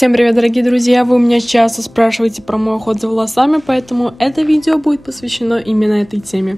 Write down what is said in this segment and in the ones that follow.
Всем привет, дорогие друзья! Вы меня часто спрашиваете про мой уход за волосами, поэтому это видео будет посвящено именно этой теме.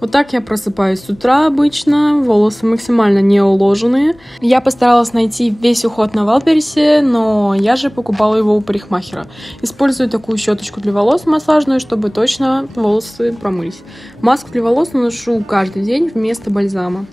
Вот так я просыпаюсь с утра обычно, волосы максимально не уложенные. Я постаралась найти весь уход на Валберсе, но я же покупала его у парикмахера. Использую такую щеточку для волос массажную, чтобы точно волосы промылись. Маску для волос наношу каждый день вместо бальзама.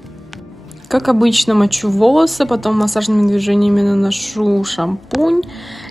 Как обычно, мочу волосы, потом массажными движениями наношу шампунь.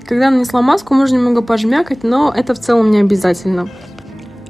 Когда нанесла маску, можно немного пожмякать, но это в целом не обязательно.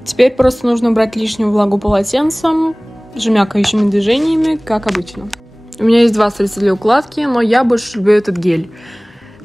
Теперь просто нужно убрать лишнюю влагу полотенцем, жмякающими движениями, как обычно. У меня есть два средства для укладки, но я больше люблю этот гель.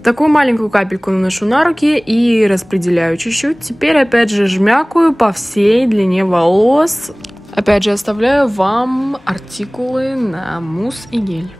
Такую маленькую капельку наношу на руки и распределяю чуть-чуть. Теперь опять же жмякаю по всей длине волос. Опять же, оставляю вам артикулы на мусс и гель.